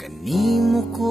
Kanimo ko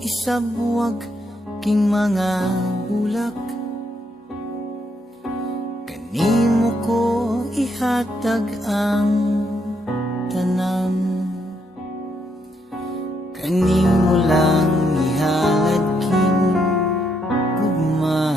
isabuwag king mga bulak Kanimo ko ihatag ang tanan. Kanimo lang ihalad king gugma.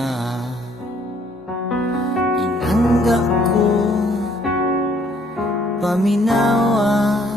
Inangga ko paminawa.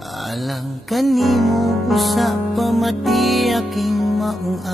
Alang kanimo usa pamati aking maong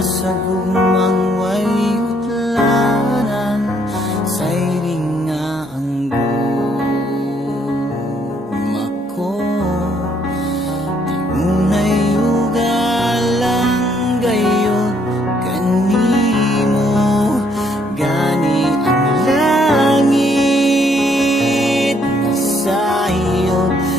my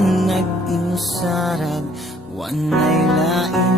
dughan nag-inusarag Wanay lain